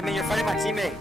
I mean, you're fighting my teammate.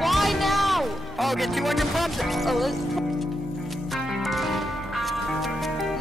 Why now? Oh, get 200 pumps. Oh, let's...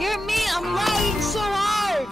You're me, I'm lagging so hard!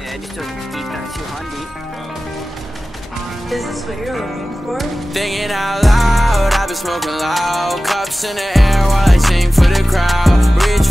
Yeah, just don't eat that 200. Is this what you're looking for? Thinking out loud, I've been smoking loud Cups in the air while I sing for the crowd Reach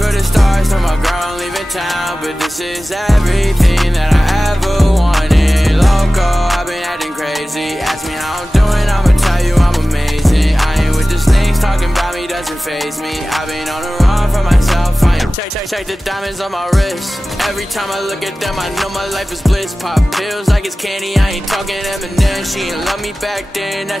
for the stars, on my ground, leaving town But this is everything that I ever wanted. Loco, I've been acting crazy. Ask me how I'm doing, I'ma tell you I'm amazing. I ain't with the snakes, talking about doesn't faze me. I've been on the run for myself, I ain't Check, check, check the diamonds on my wrist. Every time I look at them, I know my life is bliss. Pop pills like it's candy, I ain't talking Eminem. She ain't love me back then, now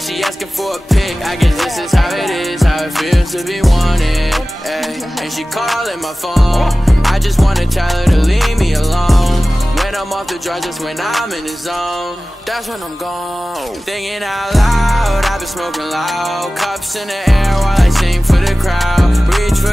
she asking for a pic. I guess this is how it is, how it feels to be wanted ay. And she calling my phone. I just wanna tell her to leave me alone. When I'm off the drugs, that's when I'm in the zone. That's when I'm gone. Thinking out loud, I've been smoking loud. Cups in the air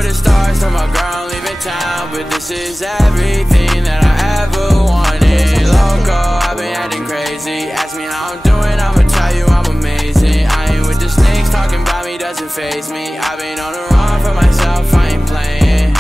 For the stars, turn my ground, leaving town But this is everything that I ever wanted. Loco, I've been acting crazy. Ask me how I'm doing, I'ma tell you I'm amazing. I ain't with the snakes, talking about me doesn't faze me. I've been on the run for myself, I ain't playing.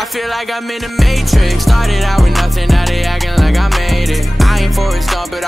I feel like I'm in the matrix Started out with nothing,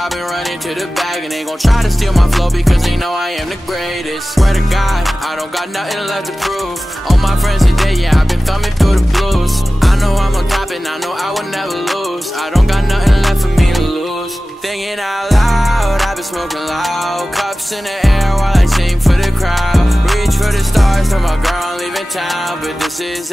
I've been running to the bag And they gon' try to steal my flow because they know I am the greatest. Swear to God, I don't got nothing left to prove. All my friends today, yeah, I've been thumbing through the blues. I know I'm on top and I know I will never lose. I don't got nothing left for me to lose. Thinking out loud, I've been smoking loud. Cups in the air while I sing for the crowd. Reach for the stars, turn my ground, leaving town. But this is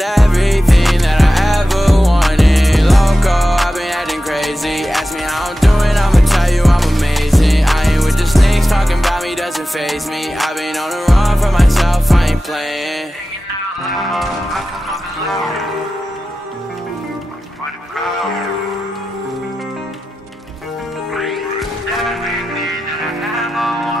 everything talking about me doesn't faze me. I've been on the run for myself, I ain't playing